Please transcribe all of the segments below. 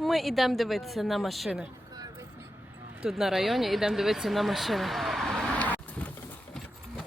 Ми йдемо дивитися на машини. Тут на районі йдемо дивитися на машини.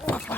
Опа.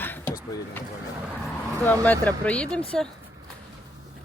два метри. Проїдемося.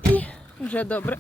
І вже добре.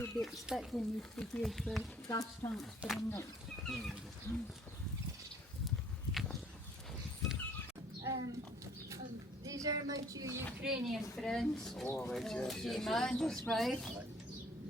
You'll be expecting me to use the gas tanks, but I'm not. Um, um, these are my two Ukrainian friends, О, uh, yes, yes, Dima and his wife,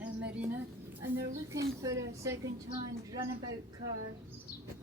and Marina, and they're looking for a second-hand runabout car.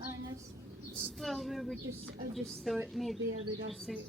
And it's still, we were just, I just thought maybe I would ask it.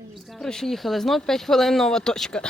Uh, guy. Приїхали знов 5 хвилин нова точка.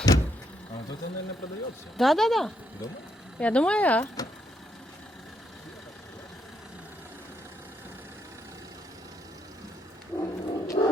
А тут, наверное, продается. Да, да, да. Дома? Я думаю, я.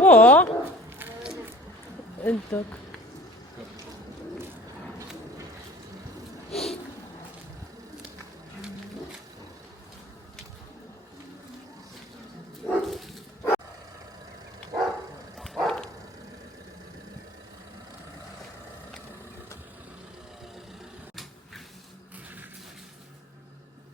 О! Е, Так.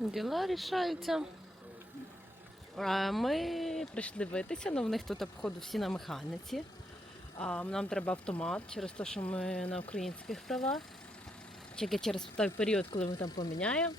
Діла рішаються. А Ми прийшли дивитися, але в них тут, походу, всі на механіці. А нам треба автомат через те, що ми на українських правах. Тільки через той період, коли ми там поміняємо,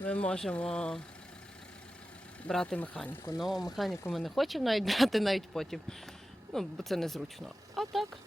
ми можемо брати механіку. Ну, механіку ми не хочемо навіть брати навіть потім. Ну, бо це незручно. А так.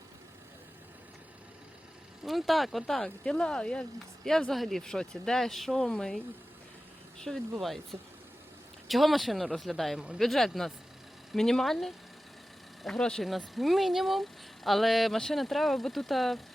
Ну так, отак, діла. Я, я взагалі в шоці. Де, що ми? Що відбувається? Чого машину розглядаємо? Бюджет у нас мінімальний, грошей у нас мінімум, але машина треба, бо тут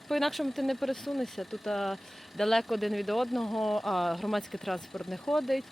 по-інакшому ти не пересунешся. Тут далеко один від одного, а громадський транспорт не ходить.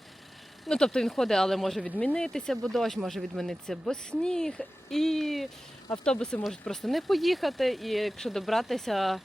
Ну, тобто він ходить, але може відмінитися, бо дощ, може відмінитися, бо сніг, і автобуси можуть просто не поїхати. І якщо добратися,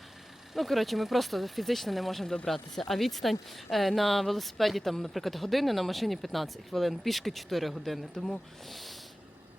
ну коротше, ми просто фізично не можемо добратися. А відстань е, на велосипеді, там, наприклад, години, на машині 15 хвилин, пішки 4 години. Тому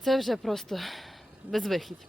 це вже просто безвихідь.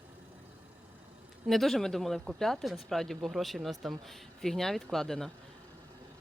Не дуже ми думали купляти, насправді, бо грошей у нас там фігня відкладена.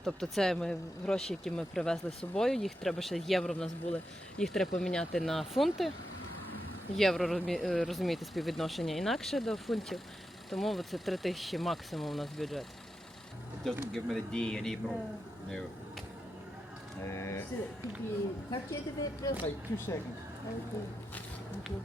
Тобто це ми гроші, які ми привезли з собою, їх треба ще євро в нас були, їх треба поміняти на фунти. Євро е, розумієте, співвідношення інакше до фунтів. Тому це 3 тисячі максимум у нас бюджет. It doesn't give me the day in April. Uh, No. Uh, so it could be 30th of April. like two seconds. Okay. Okay.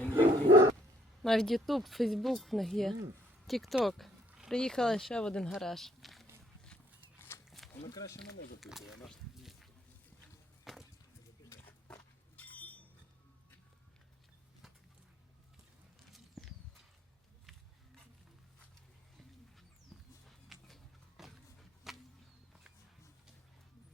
In YouTube. Навіть Ютуб, Фейсбук в них є. Тік-Ток. Приїхали ще в один гараж. Воно краще мене запитує. Наш...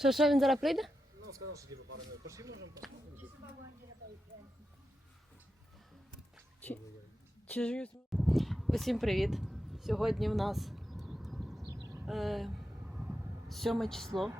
Що, що він зараз прийде? Ну, сказав, що типу пару минут. Пошли, можемо посмотрети. Чи, чи. Усім привіт. Сьогодні в нас е, 7 число,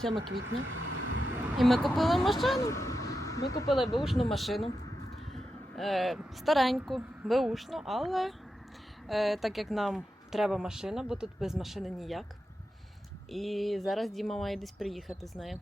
7 квітня. І ми купили машину. Ми купили беушну машину. Е, стареньку, беушну, але е, так як нам треба машина, бо тут без машини ніяк. І зараз Діма має десь приїхати з нею.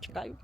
Чекаю.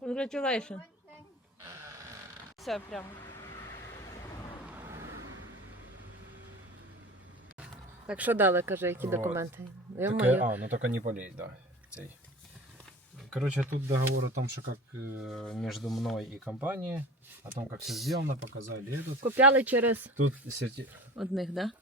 Congratulations. Все прямо. Так що дали, каже, які документи? Я Таке, маю. а, ну только не полей, да. Цей. Короче, тут договор о том, что как э, между мной и компанией, о том, как все сделано, показали этот. Купляли через Тут серти... одних, да?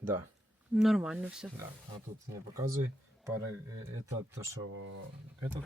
Да, Нормально все. да. А тут не показывай. Пара, э, это то, что этот.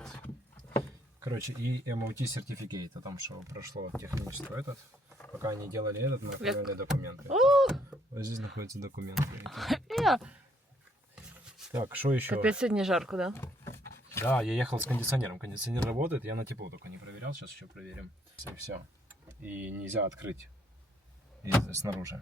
Короче, и MOT сертификат о том, что прошло техническое этот. Пока они делали этот, мы оформляли документы. Вот здесь находятся документы. я. Так, что еще? Капець сьогодні жарко, да? Да, я ехал с кондиционером. Кондиционер работает, я на тепло только не проверял, сейчас еще проверим. И все. И нельзя открыть и снаружи.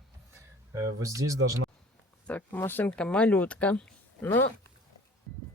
Э, Вот здесь должна... Так, машинка малютка. Ну.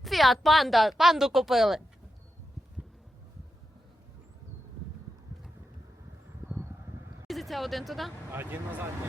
Фіат, панда, панду купили. Їздиться один туди. Один на задний,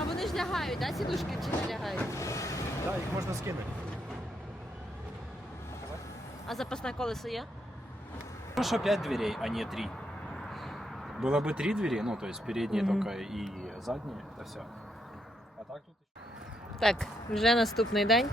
А вони ж лягають, да? Сідушки чи не лягають? да. Да, их можно скинуть. А запасне колесо є? Хорошо, 5 дверей, а не 3. Было бы 3 двери, ну, то есть передние Мгм. только и задние, это все. А так тут... Так, вже наступний день.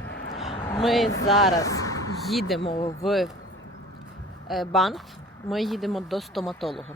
Ми зараз їдемо в е, банк. Ми їдемо до стоматолога.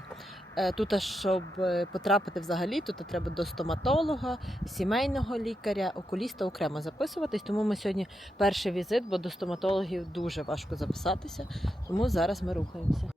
Е, Тут, а щоб е, потрапити взагалі, тут треба до стоматолога, сімейного лікаря, окуліста окремо записуватись. Тому ми сьогодні перший візит, бо до стоматологів дуже важко записатися. Тому зараз ми рухаємося.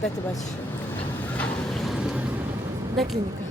Де ти бачиш? Де клініка?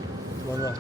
Вона.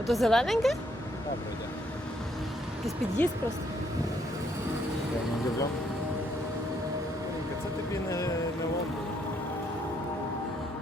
Ото зелененьке? Так, вроде. Якийсь під'їзд просто. Я не удивлен. Це тобі не, не Лондон.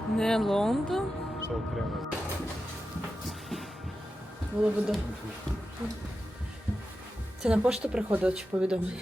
Не Лондон. Що окремо. Було б добре. Це на пошту приходило чи повідомлення?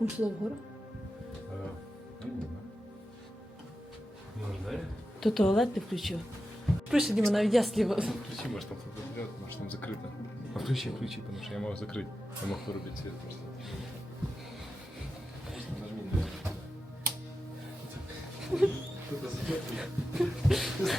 Ушла вгору. Може, да? То туалет ти включив. Прошу, Діма, навіть я сліва. Включи, может там кто-то придет, может там закрыто. А включи, включи, потому что я могу закрыть. Я могу вырубить свет просто. We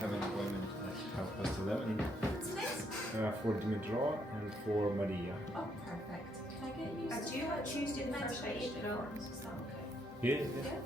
have an appointment at half past eleven uh, for Dmitro and for Maria. Oh, perfect. Can I get you? Uh, do you want Tuesday the first by eight forms? Is that okay? Yeah, yeah.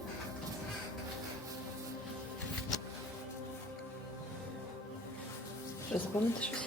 Що, запомнити щось?